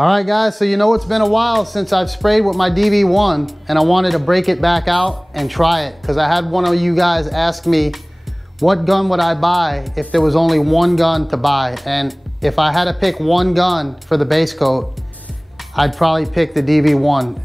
All right guys, so you know it's been a while since I've sprayed with my DV1 and I wanted to break it back out and try it because I had one of you guys ask me what gun would I buy if there was only one gun to buy and if I had to pick one gun for the base coat, I'd probably pick the DV1.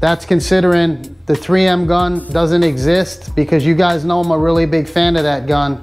That's considering the 3M gun doesn't exist because you guys know I'm a really big fan of that gun,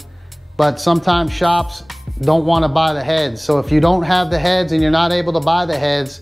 but sometimes shops don't want to buy the heads. So if you don't have the heads and you're not able to buy the heads,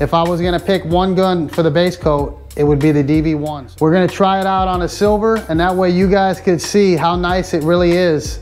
if I was gonna pick one gun for the base coat, it would be the DV1s. We're gonna try it out on a silver and that way you guys can see how nice it really is.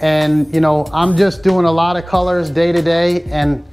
And you know, I'm just doing a lot of colors day to day and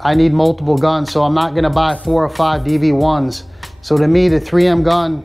I need multiple guns. So I'm not gonna buy four or five DV1s. So to me, the 3M gun,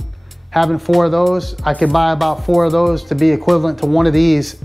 having four of those, I could buy about four of those to be equivalent to one of these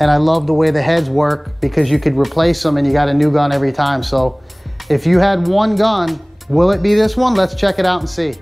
and I love the way the heads work because you could replace them and you got a new gun every time. So if you had one gun, will it be this one? Let's check it out and see.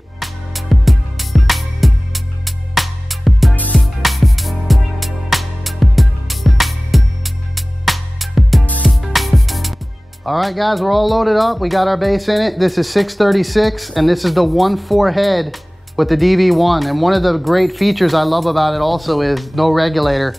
All right, guys, we're all loaded up. We got our base in it. This is 636, and this is the 1-4 head with the DV1. And one of the great features I love about it also is no regulator.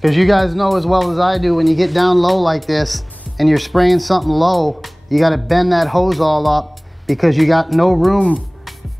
Because you guys know as well as I do, when you get down low like this and you're spraying something low, you gotta bend that hose all up because you got no room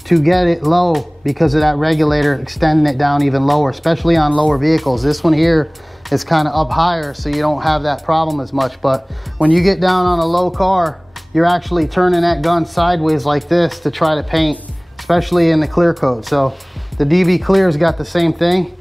to get it low because of that regulator extending it down even lower, especially on lower vehicles. This one here is kind of up higher so you don't have that problem as much. But when you get down on a low car, you're actually turning that gun sideways like this to try to paint, especially in the clear coat. So the DV Clear's got the same thing.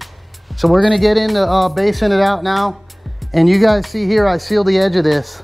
So we're gonna get into uh, basing it out now. And you guys see here, I seal the edge of this.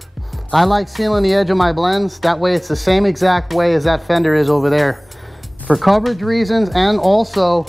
I like sealing the edge of my blends. That way it's the same exact way as that fender is over there. For coverage reasons and also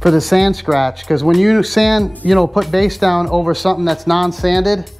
for the sand scratch. Because when you sand, you know, put base down over something that's non-sanded,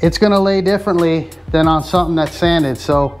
it's gonna lay differently than on something that's sanded. So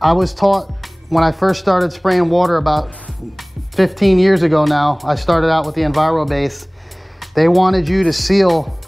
I was taught when I first started spraying water about 15 years ago now, I started out with the Envirobase they wanted you to seal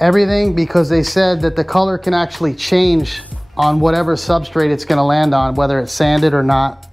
everything because they said that the color can actually change on whatever substrate it's gonna land on, whether it's sanded or not,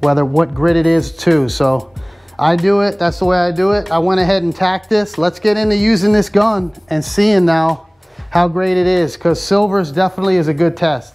whether what grit it is too. So I do it, that's the way I do it. I went ahead and tacked this. Let's get into using this gun and seeing now how great it is because silvers definitely is a good test.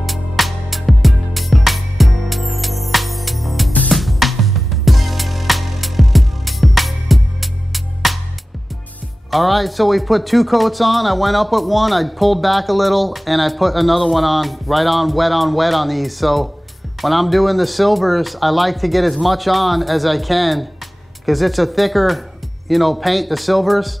All right, so we put two coats on. I went up with one, I pulled back a little, and I put another one on, right on, wet on, wet on these. So when I'm doing the silvers, I like to get as much on as I can because it's a thicker, you know, paint, the silvers,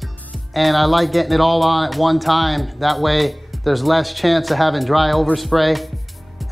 and I like getting it all on at one time. That way there's less chance of having dry overspray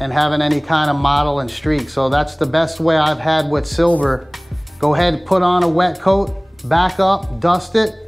and having any kind of mottle and streak. So that's the best way I've had with silver. Go ahead and put on a wet coat, back up, dust it,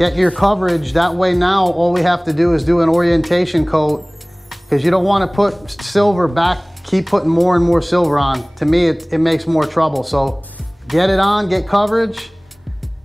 get your coverage. That way now all we have to do is do an orientation coat because you don't want to put silver back, keep putting more and more silver on. To me, it, it makes more trouble. So get it on, get coverage,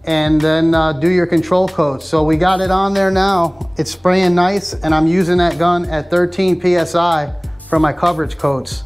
and then uh, do your control coat. So we got it on there now. It's spraying nice, and I'm using that gun at 13 PSI for my coverage coats.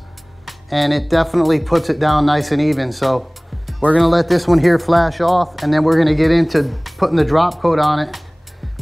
And it definitely puts it down nice and even. So we're gonna let this one here flash off and then we're gonna get into putting the drop coat on it.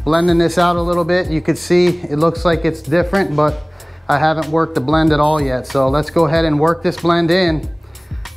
Blending this out a little bit. You can see it looks like it's different, but I haven't worked the blend at all yet. So let's go ahead and work this blend in.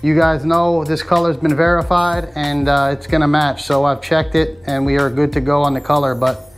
You guys know this color's been verified and uh, it's gonna match. So I've checked it and we are good to go on the color, but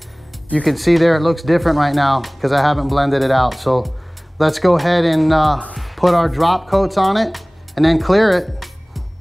you can see there it looks different right now because I haven't blended it out. So let's go ahead and uh, put our drop coats on it and then clear it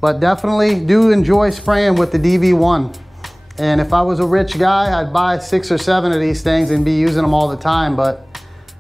but definitely do enjoy spraying with the DV1. And if I was a rich guy, I'd buy six or seven of these things and be using them all the time. But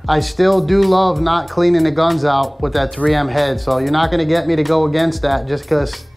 I still do love not cleaning the guns out with that 3M head. So you're not gonna get me to go against that just because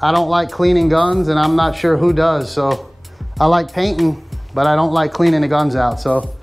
I don't like cleaning guns and I'm not sure who does. So I like painting, but I don't like cleaning the guns out. So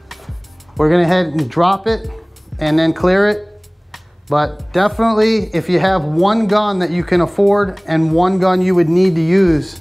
we're gonna head and drop it and then clear it. But definitely if you have one gun that you can afford and one gun you would need to use,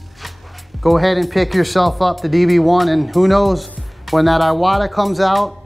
go ahead and pick yourself up the DV1 and who knows when that Iwata comes out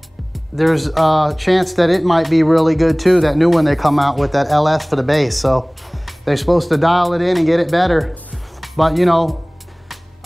there's a chance that it might be really good too, that new one they come out with, that LS for the base. So they're supposed to dial it in and get it better. But you know,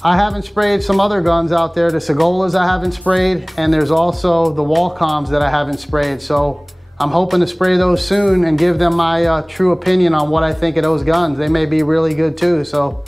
I haven't sprayed some other guns out there. The Sagolas I haven't sprayed, and there's also the Walcoms that I haven't sprayed. So I'm hoping to spray those soon and give them my uh, true opinion on what I think of those guns. They may be really good too. So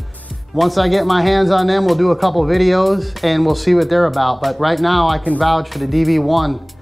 once I get my hands on them, we'll do a couple videos and we'll see what they're about. But right now I can vouch for the DV1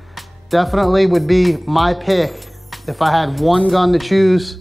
definitely would be my pick if I had one gun to choose.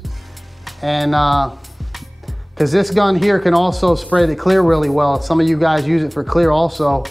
And because uh, this gun here can also spray the clear really well. Some of you guys use it for clear also.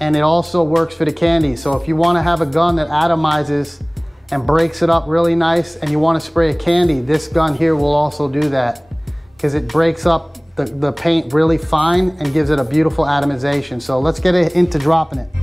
And it also works for the candy. So if you want to have a gun that atomizes and breaks it up really nice and you want to spray a candy, this gun here will also do that because it breaks up the, the paint really fine and gives it a beautiful atomization. So let's get it into dropping it.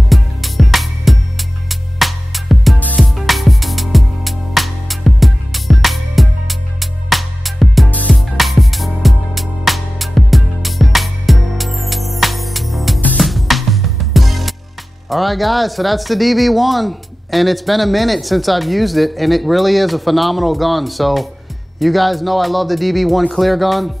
All right, guys, so that's the DV1, and it's been a minute since I've used it, and it really is a phenomenal gun. So you guys know I love the DV1 clear gun.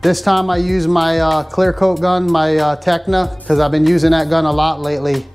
This time I use my uh, clear coat gun, my uh, Tekna, because I've been using that gun a lot lately,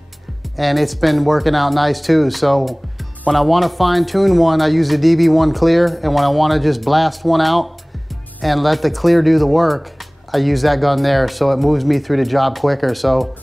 and it's been working out nice too. So when I want to fine tune one, I use the DV1 clear, and when I want to just blast one out and let the clear do the work, I use that gun there, so it moves me through the job quicker. So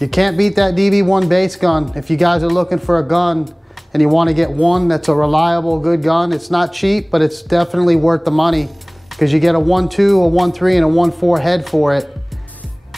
you can't beat that DV1 base gun. If you guys are looking for a gun and you want to get one that's a reliable, good gun, it's not cheap, but it's definitely worth the money because you get a 1.2, a 1.3, and a 1.4 head for it.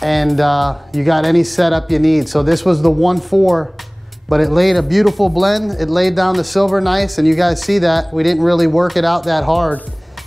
And uh, you got any setup you need. So this was the 1.4, but it laid a beautiful blend. It laid down the silver nice, and you guys see that. We didn't really work it out that hard,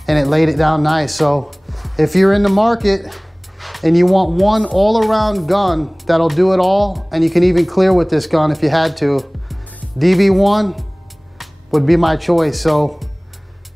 and it laid it down nice. So if you're in the market, and you want one all-around gun that'll do it all, and you can even clear with this gun if you had to, DV1 would be my choice. So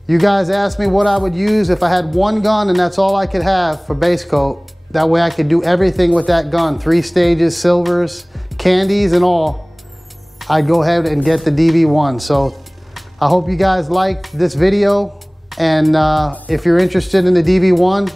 you guys asked me what I would use if I had one gun and that's all I could have for base coat. That way I could do everything with that gun, three stages, silvers, candies and all. I'd go ahead and get the DV1. So I hope you guys liked this video. And uh, if you're interested in the DV1,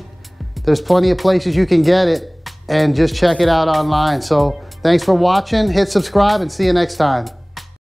there's plenty of places you can get it and just check it out online. So thanks for watching, hit subscribe and see you next time.